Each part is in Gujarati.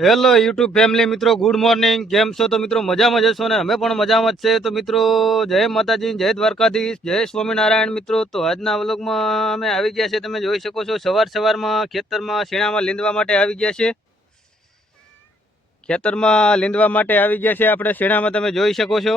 હેલો યુટ્યુબ ફેમિલી મિત્રો. ગુડ મોર્નિંગ કેમ છો તો મિત્રો? મજામાં જશો ને? અમે પણ મજામાં જ છે. તો મિત્રો, જય માતાજી, જય દ્વારકાધીશ, જય સ્વામિનારાયણ મિત્રો. તો આજના વ્લોગમાં અમે આવી ગયા છે તમે જોઈ શકો છો, સવાર સવારમાં ખેતરમાં શેણામાં લીંદવા માટે આવી ગયા છે ખેતરમાં લીંદવા માટે આવી ગયા છે આપણે. શેણામાં તમે જોઈ શકો છો.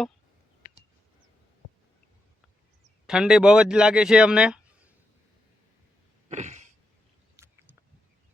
ઠંડી બહુ જ લાગે છે અમને.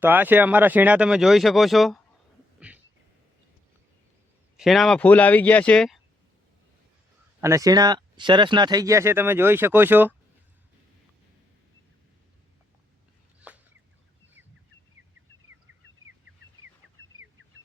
તો આ છે અમારા શેણા. તમે જોઈ શકો છો. શેણામાં ફૂલ આવી ગયા છે. અને શેણા સરસના થઈ ગયા છે, તમે જોઈ શકો છો.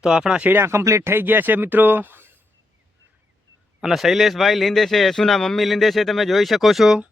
તો આપણા શેણા કમ્પ્લીટ થઈ ગયા છે મિત્રો. અને શૈલેષભાઈ લીંદે છે, યશુના મમ્મી લીંદે છે, તમે જોઈ શકો છો.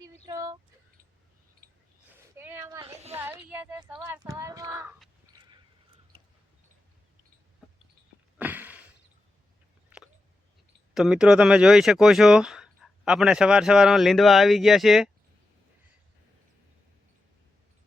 મિત્રો. સવાર સવારમાં. તો મિત્રો, તમે જોઈ શકો છો, આપણે સવાર સવારમાં લીંદવા આવી ગયા છે.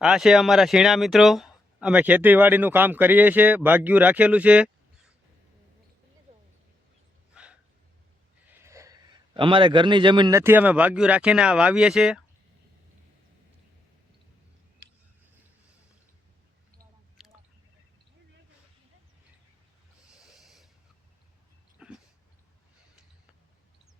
આ છે અમારા શીણા મિત્રો. અમે ખેતીવાડીનું કામ કરીએ છીએ, ભાગ્યું રાખેલું છે. અમારે ઘરની જમીન નથી, અમે ભાગ્યું રાખીને આ વાવીએ છીએ.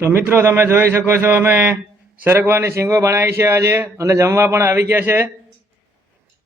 તો મિત્રો, તમે જોઈ શકો છો અમે સરગવાની શીંગો બનાવી છે આજે અને જમવા પણ આવી ગયા છે.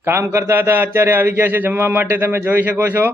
કામ કરતા હતા, અત્યારે આવી ગયા છે જમવા માટે, તમે જોઈ શકો છો.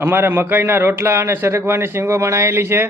અમારા મકાઈના રોટલા અને સરગવાની શીંગો બનાવેલી છે.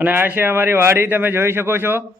અને આ છે અમારી વાડી, તમે જોઈ શકો છો.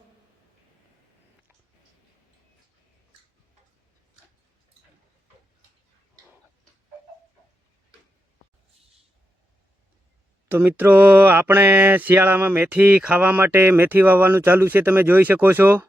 તો મિત્રો, આપણે શિયાળામાં મેથી ખાવા માટે મેથી વાવવાનું ચાલુ છે. તમે જોઈ શકો છો.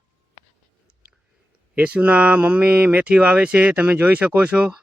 યેસુના મમ્મી મેથી વાવે છે. તમે જોઈ શકો છો.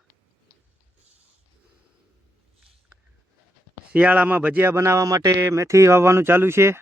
શિયાળામાં ભજીયા બનાવવા માટે મેથી વાવવાનું ચાલુ છે.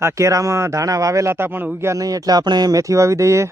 આ કેરામાં ધાણા વાવેલા હતા, પણ ઉગ્યા નહીં, એટલે આપણે મેથી વાવી દઈએ.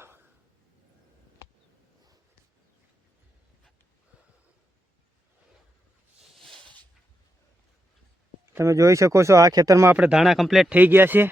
તમે જોઈ શકો છો આ ખેતરમાં આપણે ધાણા કમ્પ્લીટ થઈ ગયા છે.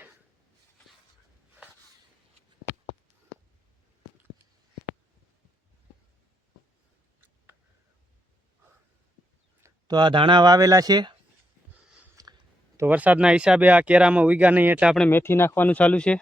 તો આ ધાણા વાવેલા છે. તો વરસાદના હિસાબે આ કેરામાં ઉગ્યા નહીં એટલે આપણે મેથી નાખવાનું ચાલુ છે.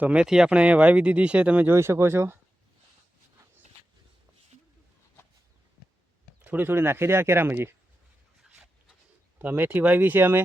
તો મેથી આપણે વાવી દીધી છે, તમે જોઈ શકો છો. થોડી થોડી નાખી દે આ કેરામાં જી તો અમેથી મેથી વાવી છે અમે.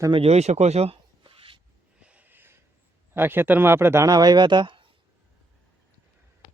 તમે જોઈ શકો છો. આ ખેતરમાં આપણે ધાણા વાવ્યા હતા.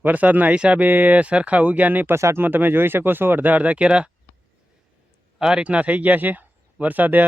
વરસાદના હિસાબે સરખા ઉગ્યા નહીં. પસાટમાં તમે જોઈ શકો છો અડધા અડધા કેરા આ રીતના થઈ ગયા છે. વરસાદે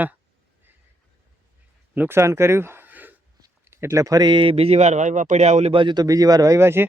નુકસાન કર્યું. એટલે ફરી બીજી વાર વાવ્યા પડ્યા ઓલી બાજુ તો બીજી વાર વાવ્યા છે.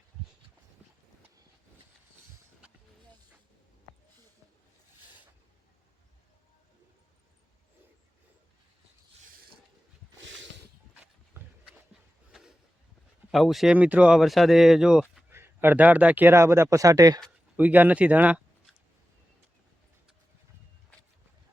આવું છે મિત્રો, આ વરસાદે જો અડધા અડધા કેરા બધા પસાટે, ઉગ્યા નથી ધાણા.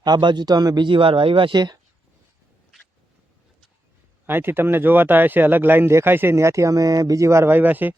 આ બાજુ તો અમે બીજી વાર વાવ્યા છે. અહીંથી તમને જોવાતા હશે, અલગ લાઈન દેખાય છે, ત્યાંથી અમે બીજી વાર વાવ્યા છે.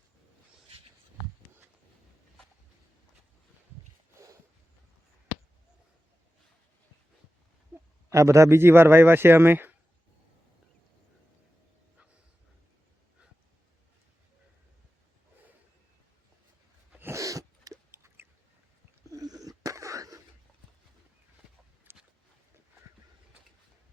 આ બધા બીજી વાર વાવ્યા છે અમે.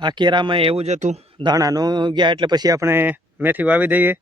આ કેરામાં એવું જ હતું. ધાણા ન ઉગ્યા એટલે પછી આપણે મેથી વાવી દઈએ.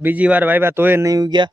બીજી વાર વાવ્યા તોય નહીં ઉગ્યા.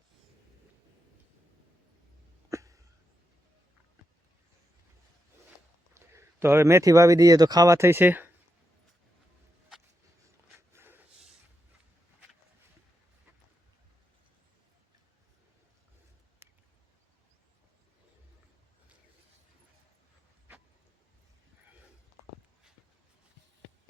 તો હવે મેથી વાવી દઈએ તો ખાવા થઈ છે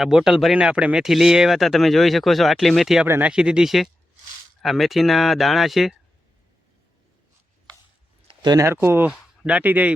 આ બોટલ ભરીને આપણે મેથી લઈ આવ્યા હતા. તમે જોઈ શકો છો, આટલી મેથી આપણે નાખી દીધી છે. આ મેથીના દાણા છે. તો એને હરખું દાટી દઈ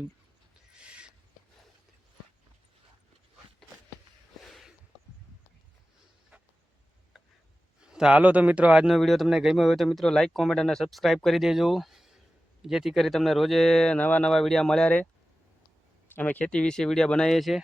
તો હાલો તો મિત્રો, આજનો વીડિયો તમને ગમ્યો હોય તો મિત્રો લાઈક કોમેન્ટ અને સબસ્ક્રાઈબ કરી દેજો. જેથી કરી તમને રોજે નવા નવા વિડીયા મળ્યા રહે. અમે ખેતી વિશે વિડીયા બનાવીએ છીએ.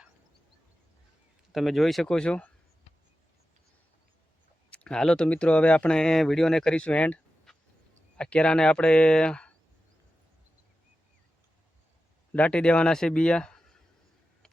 તમે જોઈ શકો છો. હાલો તો મિત્રો, હવે આપણે વિડીયોને કરીશું એન્ડ આ કેરાને આપણે દાટી દેવાના છે બિયા.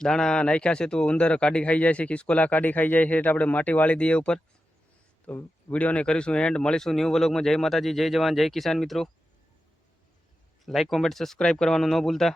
દાણા નાખ્યા છે તો ઉંદર કાઢી ખાઈ જાય છે, ખિસકોલા કાઢી ખાઈ જાય છે એટલે આપણે માટી વાળી દઈએ ઉપર. તો વિડીયોને કરીશું એન્ડ મળીશું ન્યૂ વ્લોગમાં જય માતાજી, જય જવાન, જય કિસાન મિત્રો. લાઈક કોમેન્ટ સબસ્ક્રાઈબ કરવાનું ન ભૂલતા.